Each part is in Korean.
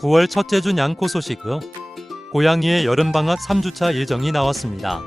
9월 첫째 주 냥코 소식으로 고양이의 여름방학 3주차 일정이 나왔습니다.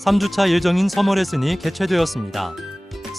3주차 일정인 서머레슨이 개최되었습니다.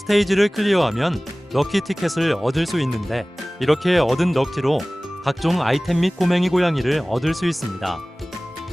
스테이지를 클리어하면 럭키 티켓을 얻을 수 있는데 이렇게 얻은 럭키로 각종 아이템 및 꼬맹이 고양이를 얻을 수 있습니다.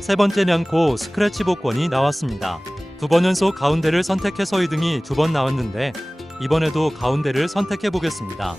세 번째 냥코 스크래치 복권이 나왔습니다. 두 번 연속 가운데를 선택해서 2등이 두 번 나왔는데 이번에도 가운데를 선택해 보겠습니다.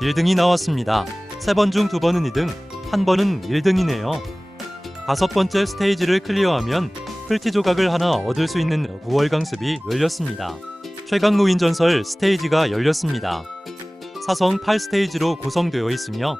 1등이 나왔습니다. 세 번 중 두 번은 2등, 한 번은 1등이네요. 다섯 번째 스테이지를 클리어하면 풀티 조각을 하나 얻을 수 있는 9월 강습이 열렸습니다. 최강 무인 전설 스테이지가 열렸습니다. 사성 8스테이지로 구성되어 있으며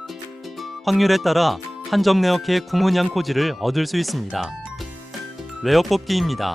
확률에 따라 한정 레어캐 쿵훈양 코지를 얻을 수 있습니다. 레어 뽑기입니다.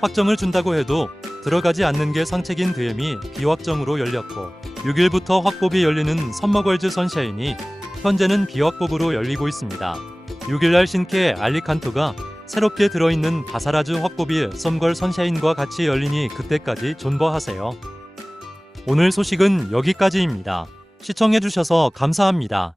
확정을 준다고 해도 들어가지 않는 게 상책인 드엠이 비확정으로 열렸고 6일부터 확법이 열리는 선머걸즈 선샤인이 현재는 비확법으로 열리고 있습니다. 6일날 신캐 알리칸토가 새롭게 들어있는 바사라즈 확법이 썸걸 선샤인과 같이 열리니 그때까지 존버하세요. 오늘 소식은 여기까지입니다. 시청해주셔서 감사합니다.